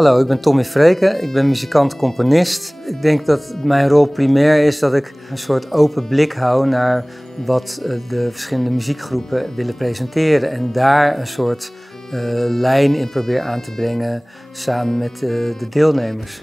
Hallo, ik ben Tommy Freken. Ik ben muzikant-componist. Ik denk dat mijn rol primair is dat ik een soort open blik hou naar wat eh, de verschillende muziekgroepen willen presenteren. En daar een soort uh, lijn in probeer aan te brengen samen met uh, de deelnemers.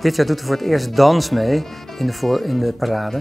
Dit jaar doet er voor het eerst dans mee in de, in de parade.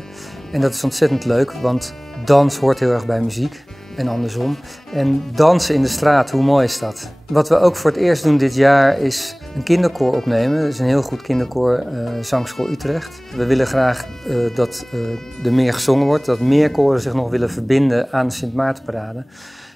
En dat is ontzettend leuk, want dans hoort heel erg bij muziek en andersom. En dansen in de straat, hoe mooi is dat? Wat we ook voor het eerst doen dit jaar is een kinderkoor opnemen. Dat is een heel goed kinderkoor, Zangschool Utrecht. We willen graag uh, dat uh, er meer gezongen wordt, dat meer koren zich nog willen verbinden aan de Sint Maartenparade.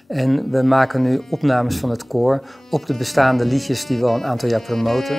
En we maken nu opnames van het koor op de bestaande liedjes die we al een aantal jaar promoten.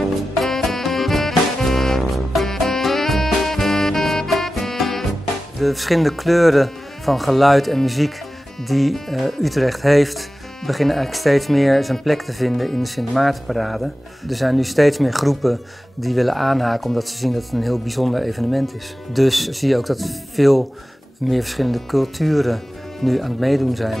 De verschillende kleuren van geluid en muziek die Utrecht heeft, beginnen eigenlijk steeds meer zijn plek te vinden in de Sint Maartenparade. Er zijn nu steeds meer groepen die willen aanhaken omdat ze zien dat het een heel bijzonder evenement is. Dus zie je ook dat veel meer verschillende culturen nu aan het meedoen zijn.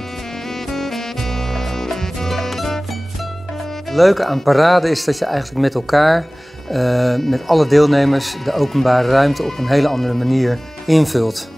Het leuke aan parade is dat je eigenlijk met elkaar, uh, met alle deelnemers, de openbare ruimte op een hele andere manier invult.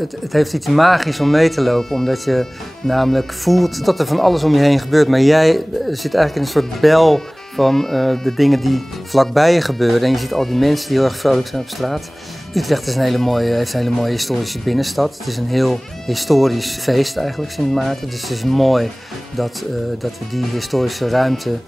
Het, het, heeft iets magisch om mee te lopen, omdat je namelijk voelt dat er van alles om je heen gebeurt. Maar jij zit eigenlijk in een soort bel van uh, de dingen die vlakbij je gebeuren. En je ziet al die mensen die heel erg vrolijk zijn op straat. Utrecht is een hele mooie, heeft een hele mooie historische binnenstad. Het is een heel historisch feest eigenlijk, Sint Maarten. Dus het is mooi dat, uh, dat we die historische ruimte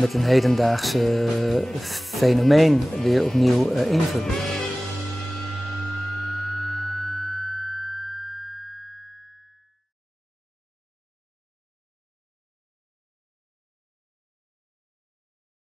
met een hedendaagse fenomeen weer opnieuw invullen.